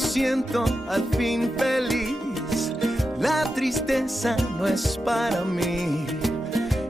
siento al fin feliz. La tristeza no es para mí.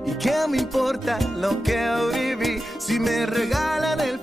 ¿Y qué me importa lo que viví si me regalan el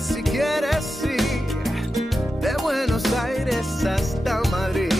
si quieres ir de Buenos Aires hasta Madrid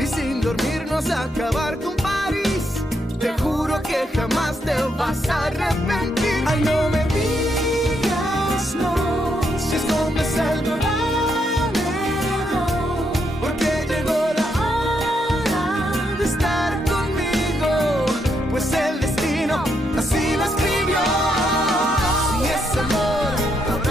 y sin dormirnos acabar con París. Te juro que jamás te vas a arrepentir.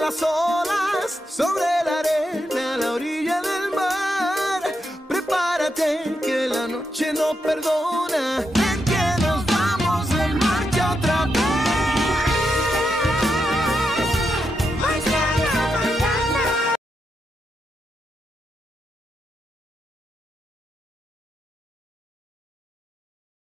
las olas, sobre la arena, a la orilla del mar. Prepárate que la noche no perdona.